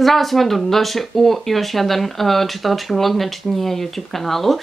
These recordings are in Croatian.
Zdravo svima, dobrodošli u još jedan uh, čitalački vlog, znači nije YouTube kanalu. Uh,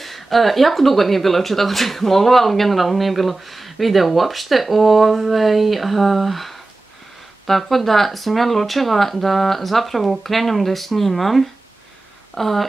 jako dugo nije bilo čitalačkih vlogova, ali generalno nije bilo videa uopšte. Ove, uh, tako da sam ja odlučila da zapravo krenem da snimam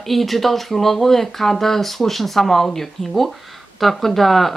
i čitalačke vlogove kada slušam samo audio knjigu. Tako da...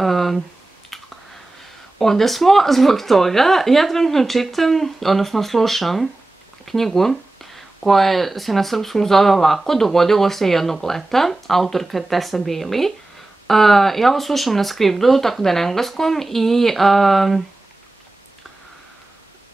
Ovdje smo zbog toga. Ja trenutno čitam, odnosno slušam knjigu koja se na srpskom zove ovako, Dogodilo se jednog leta, autorka je Tessa Bailey. Uh, ja ovo slušam na skriptu, tako da je na engleskom i uh,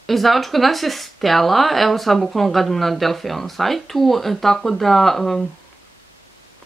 izdavač kod nas je Stella, evo sad bukvalno gledam na Delphi sajtu, tako da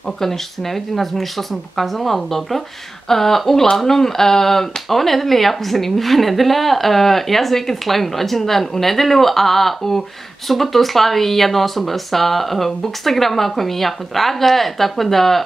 Ok, ništa se ne vidi, ne znam ni što sam pokazala, ali dobro. Uh, uglavnom, uh, ova nedelja je jako zanimljiva nedelja. Uh, ja za vikend slavim rođendan u nedelju, a u subotu slavi jedna osoba sa Bookstagrama koja mi je jako draga, tako da...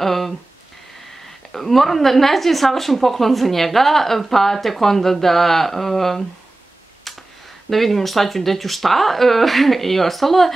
Moram da nađem savršen poklon za njega, pa tek onda da... Da vidim šta ću, gde ću šta i ostalo.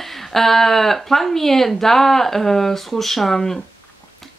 Plan mi je da slušam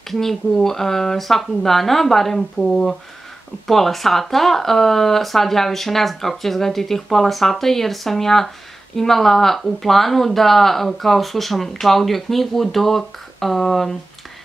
knjigu uh, svakog dana, barem po pola sata. Uh, sad ja više ne znam kako će izgledati tih pola sata jer sam ja imala u planu da uh, kao slušam tu audio knjigu dok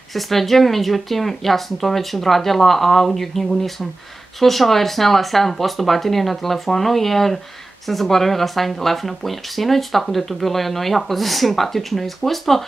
se sređem, međutim ja sam to već odradila, a audio knjigu nisam slušala jer snela 7% baterije na telefonu jer sam zaboravila stavim telefon na punjač sinoć, tako da je to bilo jedno jako simpatično iskustvo.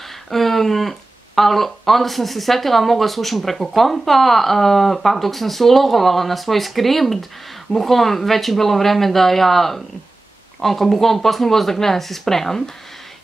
Ali onda sam se sjetila, mogla slušam preko kompa, pa dok sam se ulogovala na svoj skript, bukvalno već je bilo vreme da ja, on kao bukvalno posljednji voz da gledam se spremam.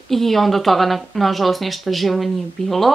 I onda toga, na, nažalost, ništa živo nije bilo.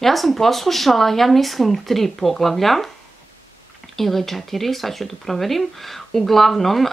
Ja sam poslušala, ja mislim, tri poglavlja. Ili četiri, sad ću da proverim. Uglavnom,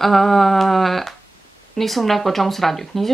nisam rekla o čemu se radi u knjizi.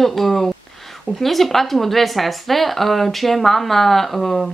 U knjizi pratimo dve sestre, uh, čije mama uh,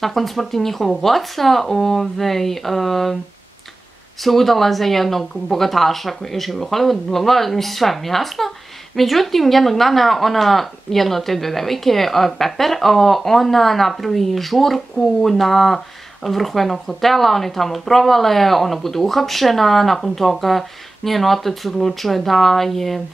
nakon smrti njihovog oca ovaj, uh, se udala za jednog bogataša koji živi u Hollywoodu, mislim sve mi jasno. Međutim, jednog dana ona, jedna od te dve devojke, Pepper, ona napravi žurku na vrhu jednog hotela, oni tamo provale, ona bude uhapšena, nakon toga njen otac odlučuje da je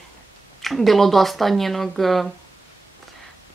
bilo dosta njenog e,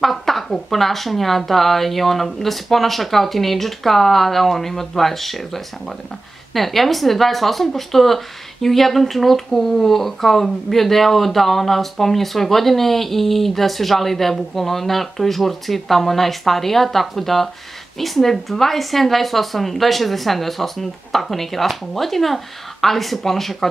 pa takvog ponašanja da je ona, da se ponaša kao tinejdžerka, da ona ima 26-27 godina. Ne, ja mislim da je 28, pošto je u jednom trenutku kao bio deo da ona spominje svoje godine i da se žali da je bukvalno na toj žurci tamo najstarija, tako da mislim da je 27, 28, 26, 27, 28, tako neki raspon godina, ali se ponaša kao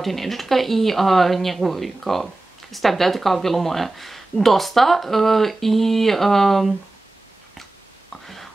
tinejdžerka i uh, njegov kao stepdad kao bilo moje. Dosta uh, i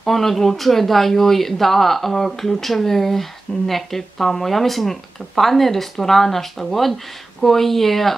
on odlučuje da joj da uh, ključeve neke tamo, ja mislim kafane, restorana, šta god, koji je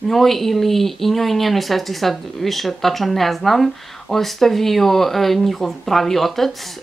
njoj ili i njoj i njenoj sestri, sad više tačno ne znam, ostavio uh, njihov pravi otac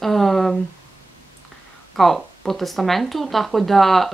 kao po testamentu, tako da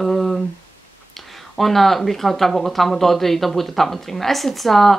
ona bi kao trebalo tamo da i da bude tamo tri meseca.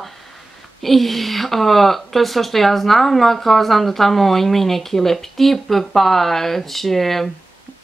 I uh, to je sve što ja znam, a kao znam da tamo ima i neki lepi tip, pa će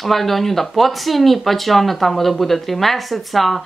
valjda on nju da pocini, pa će ona tamo da bude tri meseca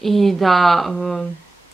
i da uh,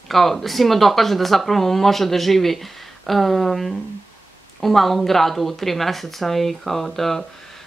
kao svima dokaže da zapravo može da živi um, u malom gradu u tri meseca i kao da,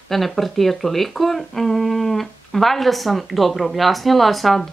da ne partije toliko. Um, valjda sam dobro objasnila, sad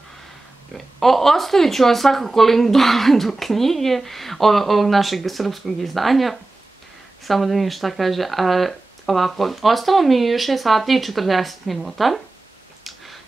O, ostavit ću vam svakako link dole do knjige, ovog našeg srpskog izdanja. Samo da vidim šta kaže. A, ovako, ostalo mi 6 sati i 40 minuta.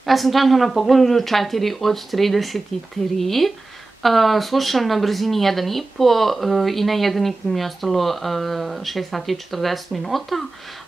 Ja sam trenutno na pogledu 4 od 33. Uh, slušam na brzini 1,5 uh, i na 1,5 mi je ostalo uh, 6 sati i 40 minuta.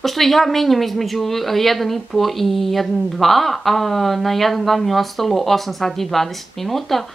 Pošto ja menjam između 1,5 i 1,2, a na 1,2 mi je ostalo 8 sati i 20 minuta.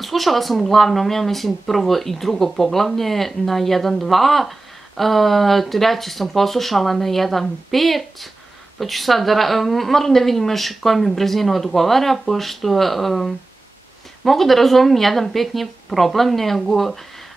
Slušala sam uglavnom, ja mislim, prvo i drugo poglavlje na 1,2. Uh, treće sam poslušala na 1,5. Pa ću sad, moram da vidim još koja mi brzina odgovara, pošto... Mogu da razumim jedan pet nije problem, nego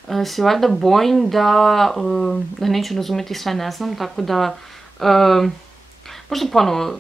e, se valjda bojim da, e, da neću razumjeti sve, ne znam, tako da e, možda ponovo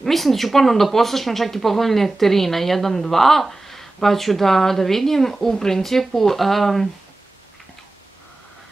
mislim da ću ponovno da poslušam čak i poglavlje 3 na 1-2, pa ću da, da vidim. U principu,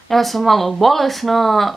ja sam malo bolesna,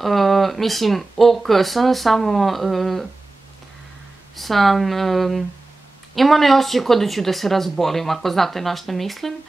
mislim, ok sam, samo uh, sam, ima onaj osjećaj kod da ću da se razbolim, ako znate na što mislim.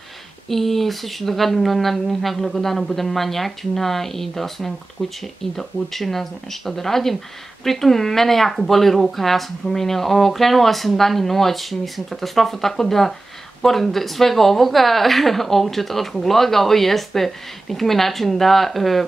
I sve ću da gledam da narednih nekoliko dana budem manje aktivna i da ostanem kod kuće i da učim, ne znam da radim. Pritom, mene jako boli ruka, ja sam promijenila, okrenula sam dan i noć, mislim, katastrofa, tako da, pored svega ovoga, ovog četvrtskog vloga, ovo jeste neki mi način da e,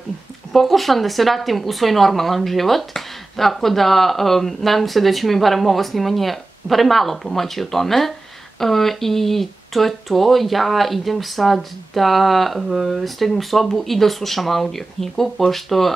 pokušam da se vratim u svoj normalan život. Tako da, e, nadam se da će mi barem ovo snimanje, barem malo pomoći u tome. E, I to je to, ja idem sad da sredim sobu i da slušam audio knjigu, pošto uh,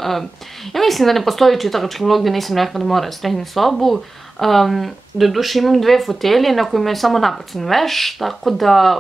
ja mislim da ne postoji čitalački vlog gdje nisam rekla da mora sredim sobu. Um, do duše imam dve fotelje na kojima je samo napacan veš, tako da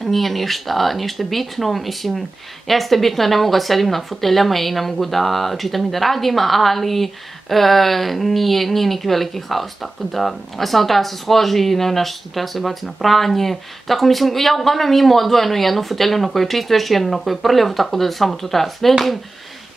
nije ništa, ništa bitno. Mislim, jeste bitno jer ne mogu da sedim na foteljama i ne mogu da čitam i da radim, ali e, nije, nije neki veliki haos, tako da samo treba se složi, ne nešto što treba se baci na pranje. Tako mislim, ja uglavnom imam odvojenu jednu fotelju na kojoj je čist veš, jednu na kojoj je prljav, tako da samo to treba sredim.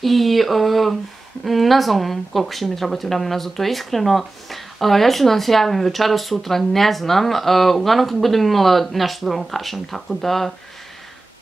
I e, ne znam koliko će mi trebati vremena za to iskreno. Ja ću da se javim večera, sutra, ne znam. Uglavnom kad budem imala nešto da vam kažem, tako da...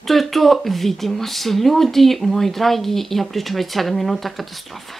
To je to, vidimo se ljudi, moji dragi, ja pričam već 7 minuta katastrofa.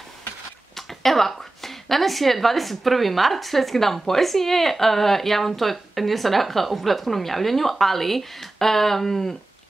Evo ovako, danas je 21. mart, Svetski dan poezije, ja vam to nisam rekla u prethodnom javljanju, ali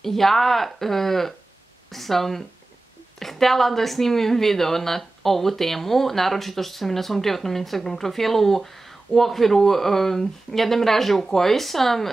ja sam htjela da snimim video na ovu temu, naročito što sam i na svom privatnom Instagram profilu u okviru jedne mreže u kojoj sam,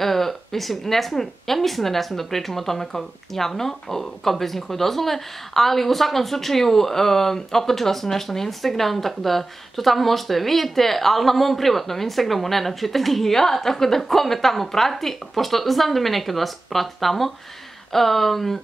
mislim, ne smijem, ja mislim da ne smijem da pričam o tome kao javno, kao bez njihove dozvole, ali u svakom slučaju uh, sam nešto na Instagram, tako da to tamo možete da vidite, ali na mom privatnom Instagramu, ne na čitanji ja, tako da ko me tamo prati, pošto znam da mi neki od vas prati tamo, um,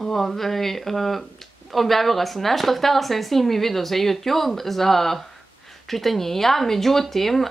Ove, uh, objavila sam nešto, htjela sam snimi video za YouTube, za čitanje i ja, međutim, uh,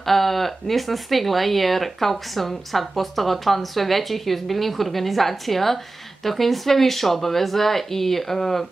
nisam stigla jer kako sam sad postala član sve većih i ozbiljnijih organizacija, tako im sve više obaveza i uh,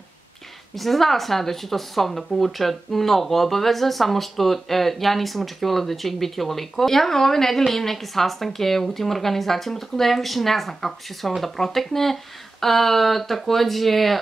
Mislim, znala sam da će to sa sobom da povuče mnogo obaveza, samo što ja nisam očekivala da će ih biti ovoliko. Ja vam ove nedelje imam neke sastanke u tim organizacijama, tako da ja više ne znam kako će sve ovo da protekne. Uh, također,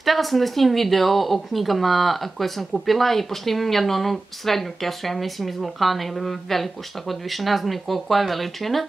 htjela sam da snimim video o knjigama koje sam kupila i pošto imam jednu onu srednju kesu, ja mislim iz Vulkana ili veliku šta god više, ne znam ni koja je veličina,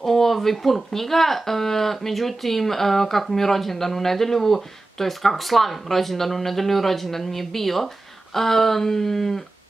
ovaj, puno knjiga, uh, međutim, kako mi je rođendan u nedelju, to jest kako slavim rođendan u nedelju, rođendan mi je bio,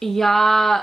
ja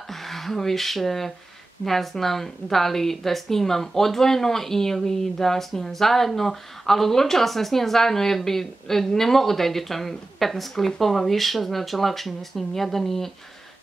više ne znam da li da snimam odvojeno ili da snimam zajedno, ali odlučila sam da snimam zajedno jer bi, ne mogu da editujem 15 klipova više, znači lakše mi je snim jedan i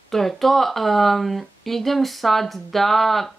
to je to. Idem sad da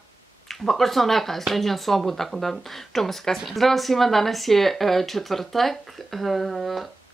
pa kao sam rekla, sređujem sobu, tako da čujemo se kasnije. Zdravo svima, danas je uh, četvrtak. Uh,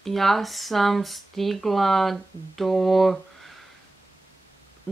ja sam stigla do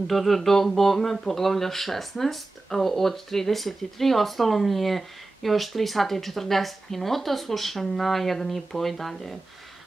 do, do, do bome poglavlja 16 od 33, ostalo mi je još 3 sata i 40 minuta, slušam na 1,5 i dalje.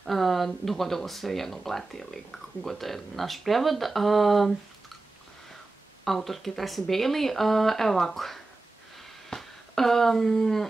Uh, dogodilo se jednog leta ili kako god je naš prevod. Uh, autorke Tessie Bailey. Uh, evo ovako. Um,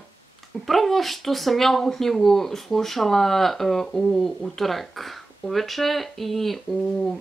prvo što sam ja ovu knjigu slušala uh, u utorak uveče i u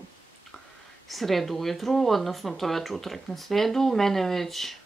sredu ujutru, odnosno to je već utorak na sredu. Mene već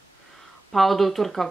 pa od utorka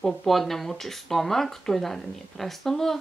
popodne muči stomak, to i dalje nije prestalo.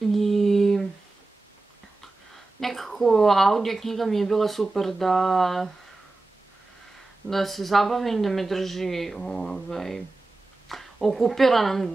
I nekako audio knjiga mi je bila super da da se zabavim, da me drži ovaj,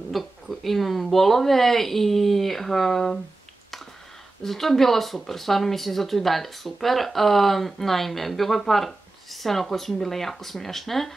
dok imam bolove i Zato je bila super, stvarno mislim zato i dalje super. naime, bilo je par scena koje su mi bile jako smiješne.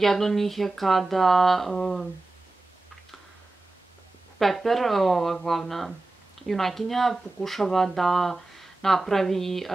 jedno od njih je kada Pepper, ova glavna junakinja, pokušava da napravi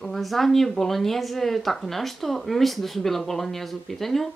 lazanje, bolonjeze, tako nešto. Mislim da su bile bolonjeze u pitanju.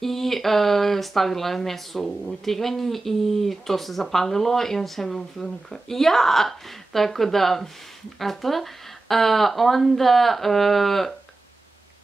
I e, stavila je meso u tiganji i to se zapalilo i on u kao ja! Tako da, eto. E, onda, e,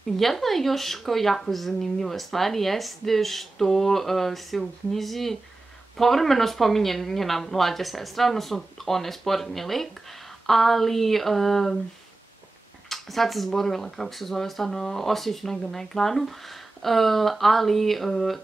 jedna još kao jako zanimljiva stvar jeste što se u knjizi povremeno spominje njena mlađa sestra, odnosno ona je sporedni lik, ali sad se zboravila kako se zove, stvarno osjeću negdje na ekranu. Uh, ali uh,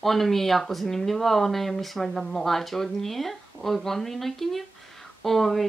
ona mi je jako zanimljiva, ona je mislim valjda mlađa od nje, od glavne junakinje.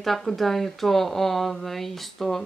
Tako da je to isto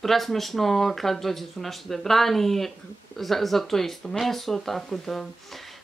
presmešno kad dođe tu nešto da je brani, za, za to isto meso, tako da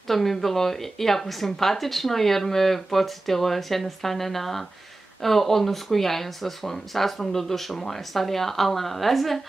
to mi je bilo jako simpatično jer me podsjetilo s jedne strane na uh, odnos koji ja imam sa svojom sestrom, do duše moje starija, ali nema veze.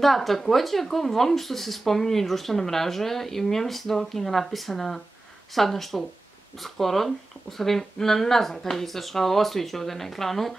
Da, takođe, ako volim što se spominju i društvene mreže i ja mislim da ova knjiga napisana sad nešto skoro, u stvari, ne, znam kad je izašla, ostavit ću ovde na ekranu,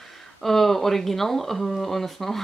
original, odnosno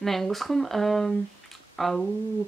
na engleskom. Um, au,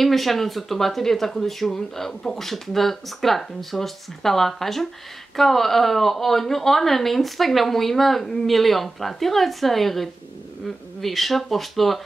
Ima još jednu crtu baterije, tako da ću uh, pokušati da skratim sve ovo što sam htjela kažem. Kao, uh, ona na Instagramu ima milion pratilaca ili više, pošto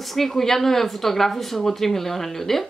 sliku jednu je fotografisalo 3 miliona ljudi.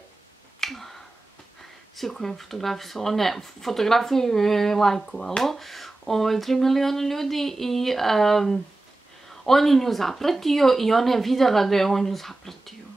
Sliku je fotografisalo, ne, fotografiju je lajkovalo ovaj, 3 miliona ljudi i on je nju zapratio i ona je videla da je on nju zapratio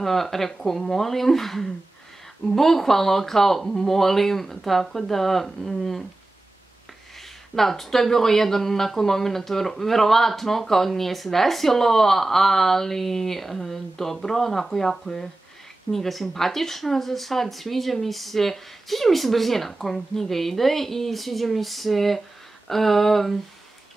uh, rekao molim, bukvalno kao molim, tako da, mm, da, to je bilo jedan nakon momenta, vero, verovatno, kao nije se desilo, ali e, dobro, onako jako je knjiga simpatična za sad, sviđa mi se, sviđa mi se brzina kojom knjiga ide i sviđa mi se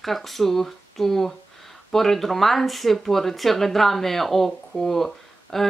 kako su tu, pored romanse, pored cijele drame oko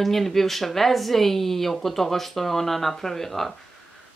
njene bivše veze i oko toga što je ona napravila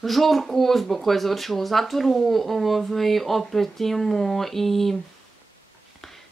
žurku zbog koje je završila u zatvoru, ovaj, opet imamo i,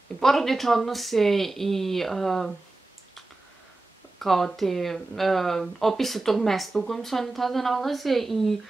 i porodične odnose i uh, kao te uh, opise tog mesta u kojem se oni tada nalaze i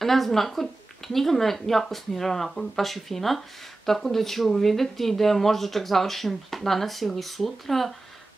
ne znam, onako, knjiga me jako smira, onako, baš je fina, tako da ću videti da možda čak završim danas ili sutra,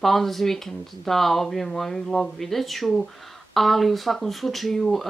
pa onda za vikend da obijem ovaj vlog vidjet ću. Ali u svakom slučaju, uh,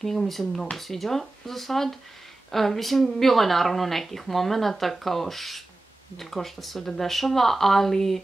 knjiga mi se mnogo sviđa za sad. Uh, mislim, bilo je naravno nekih momenta kao, kao što se ovde dešava, ali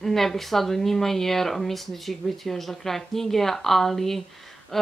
ne bih sad o njima jer mislim da će ih biti još do kraja knjige, ali uh,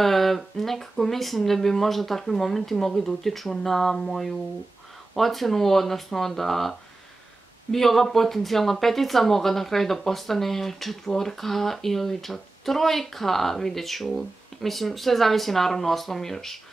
nekako mislim da bi možda takvi momenti mogli da utiču na moju ocenu, odnosno da bi ova potencijalna petica mogla na kraju da postane četvorka ili čak trojka, vidjet ću. Mislim, sve zavisi naravno, osnovom još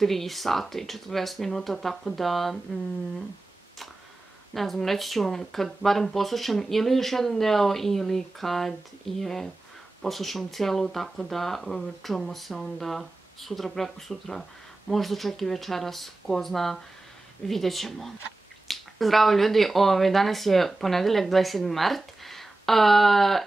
3 sata i 40 minuta, tako da... Mm, ne znam, reći ću vam kad barem poslušam ili još jedan deo ili kad je poslušam cijelu, tako da e, čujemo se onda sutra, preko sutra, možda čak i večeras, ko zna, vidjet ćemo. Zdravo ljudi, ovaj, danas je ponedeljak 27. mart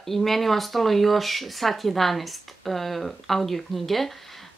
i meni je ostalo još sat 11 uh, audio knjige.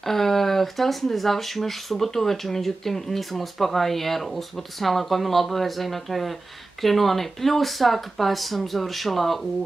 Uh, htjela sam da je završim još u subotu uveče, međutim nisam uspala jer u subotu sam imala gomila obaveza i na kraju je krenuo onaj pljusak, pa sam završila u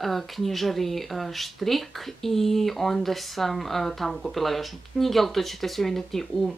uh, knjižari Štrik i onda sam tamo kupila još knjige, ali to ćete sve vidjeti u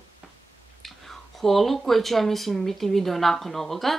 holu, koji će, ja mislim, biti video nakon ovoga.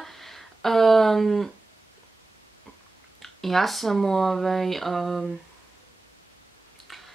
Ja sam, ovaj, um,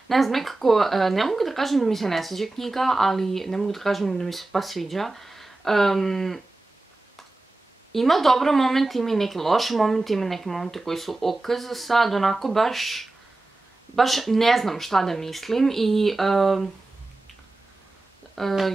ne znam, nekako, uh, ne mogu da kažem da mi se ne sviđa knjiga, ali ne mogu da kažem da mi se pa sviđa. Ima dobro momente, ima i neke loše momente, ima neke momente koji su ok za sad, onako baš, baš ne znam šta da mislim i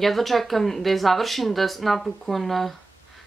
jedva čekam da je završim, da napokon uh,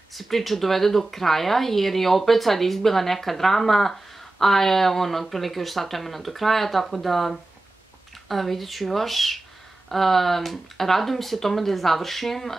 se priča dovede do kraja, jer je opet sad izbila neka drama, a je ono, otprilike još sat vremena do kraja, tako da a, vidjet ću još. Um, radujem se tome da je završim,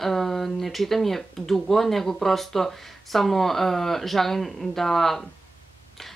ne čitam je dugo, nego prosto samo želim da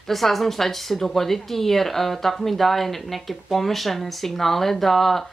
da saznam šta će se dogoditi, jer tako mi daje neke pomešane signale da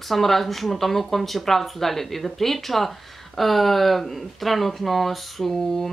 samo razmišljam o tome u kom će pravcu dalje da ide priča. Trenutno su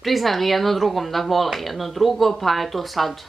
priznali jedno drugom da vole jedno drugo, pa je to sad,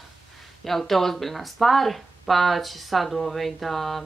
jel te, ozbiljna stvar pa će sad ovaj da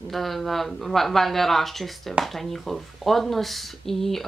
da, da valjda raščiste taj njihov odnos i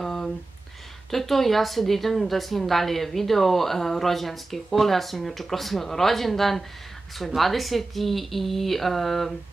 to je to, ja sad idem da snim dalje video rođenski hol, ja sam juče proslavila rođendan, svoj 20. i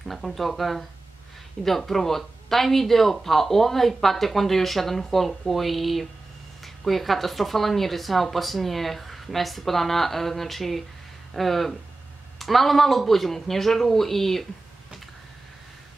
nakon toga ide prvo taj video, pa ovaj, pa tek onda još jedan hol koji, koji je katastrofalan jer sam u posljednje mjeseci po dana, uh, znači, uh, malo malo buđem u knjižaru i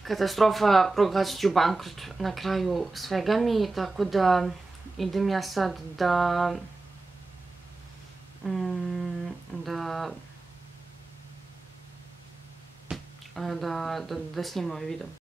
katastrofa, proglasit ću bankrot na kraju svega mi, tako da idem ja sad da mm, da da, da, da snimam ovaj video.